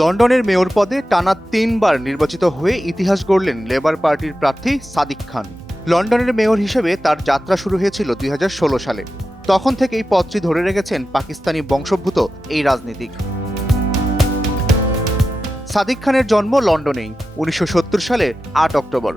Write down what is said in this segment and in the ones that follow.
লন্ডনের মেয়র পদে টানা তিনবার নির্বাচিত হয়ে ইতিহাস গড়লেন লেবার পার্টির প্রার্থী সাদিক খান। লন্ডনের মেয়র হিসেবে তার যাত্রা শুরু হয়েছিল দুই হাজার ষোলো সালে। তখন থেকে এই পদটি ধরে রেখেছেন পাকিস্তানি বংশোদ্ভূত এই রাজনীতিক। সাদিক খানের জন্ম লন্ডনেই, উনিশশো সালের আট অক্টোবর।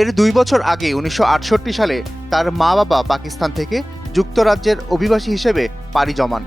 এর দুই বছর আগে উনিশশো আটষট্টি সালে তার মা বাবা পাকিস্তান থেকে যুক্তরাজ্যের অভিবাসী হিসেবে পাড়ি জমান।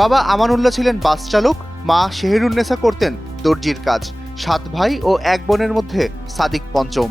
বাবা আমানুল্লাহ ছিলেন বাস চালক, মা শেহরুন্নেসা করতেন দর্জির কাজ। সাত ভাই ও এক বোনের মধ্যে সাদিক পঞ্চম।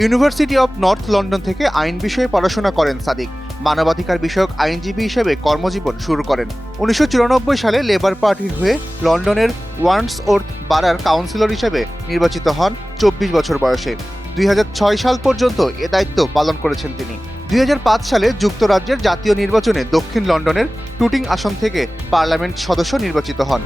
ইউনিভার্সিটি অব নর্থ লন্ডন থেকে আইন বিষয়ে পড়াশোনা করেন সাদিক। মানবাধিকার বিষয়ক আইনজীবী হিসেবে কর্মজীবন শুরু করেন। উনিশশো চুরানব্বই সালে লেবার পার্টির হয়ে লন্ডনের ওয়ান্ডসওর্থ বারার কাউন্সিলর হিসেবে নির্বাচিত হন চব্বিশ বছর বয়সে। দুই হাজার ছয় সাল পর্যন্ত এ দায়িত্ব পালন করেছেন তিনি। দুই হাজার পাঁচ সালে যুক্তরাজ্যের জাতীয় নির্বাচনে দক্ষিণ লন্ডনের টুটিং আসন থেকে পার্লামেন্ট সদস্য নির্বাচিত হন।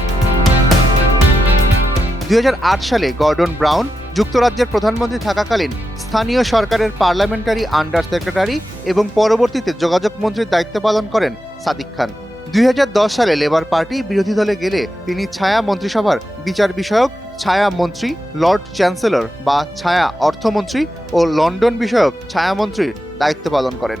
দুই হাজার আট সালে গর্ডন ব্রাউন যুক্তরাজ্যের প্রধানমন্ত্রী থাকাকালীন স্থানীয় সরকারের পার্লামেন্টারি আন্ডার সেক্রেটারি এবং পরবর্তীতে যোগাযোগ মন্ত্রীর দায়িত্ব পালন করেন সাদিক খান। দুই হাজার দশ সালে লেবার পার্টি বিরোধী দলে গেলে তিনি ছায়া মন্ত্রিসভার বিচার বিষয়ক ছায়া মন্ত্রী লর্ড চ্যান্সেলর বা ছায়া অর্থমন্ত্রী ও লন্ডন বিষয়ক ছায়ামন্ত্রীর দায়িত্ব পালন করেন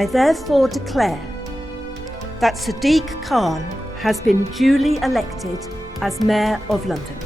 I therefore declare that Sadiq Khan has been duly elected as Mayor of London.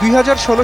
দুই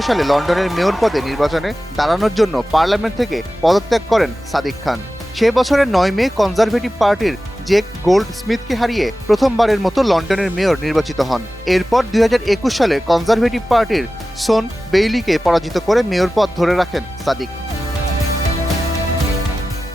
সালে লন্ডনের মেয়র পদে নির্বাচনে দাঁড়ানোর জন্য পার্লামেন্ট থেকে পদত্যাগ করেন সাদিক খান সে বছরের নয় মে কনজারভেটিভ পার্টির জেক গোল্ড স্মিথকে হারিয়ে প্রথমবারের মতো লন্ডনের মেয়র নির্বাচিত হন। এরপর দুই হাজার একুশ সালে কনজারভেটিভ পার্টির সোন বেইলিকে পরাজিত করে মেয়র পদ ধরে রাখেন সাদিক।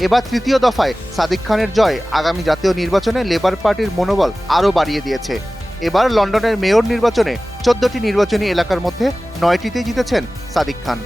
এবার তৃতীয় দফায় সাদিক খানের জয় আগামী জাতীয় নির্বাচনে লেবার পার্টির মনোবল আরও বাড়িয়ে দিয়েছে। এবার লন্ডনের মেয়র নির্বাচনে চোদ্দটি নির্বাচনী এলাকার মধ্যে নয়টিতে জিতেছেন সাদিক খান।